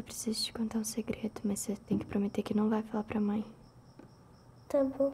Eu preciso te contar um segredo, mas você tem que prometer que não vai falar pra mãe. Tá bom.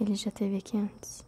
Ele já esteve aqui antes.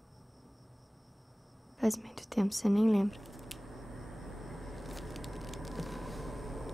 Faz muito tempo, você nem lembra.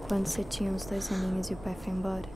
Quando você tinha uns dois aninhos e o pai foi embora.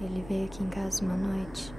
Ele veio aqui em casa uma noite.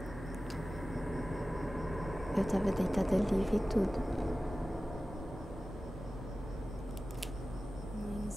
Eu tava deitada ali e tudo.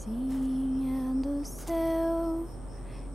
Mãezinha do céu,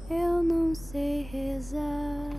eu não sei rezar,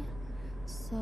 só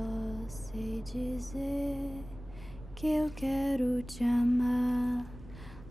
sei dizer que eu quero te amar.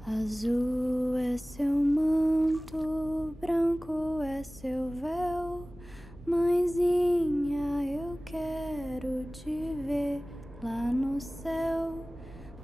Azul é seu manto, branco é seu véu. Mãezinha, eu quero te ver lá no céu.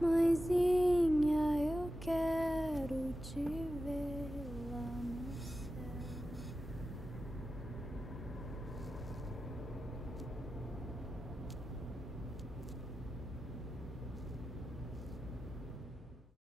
Mãezinha, eu quero te ver.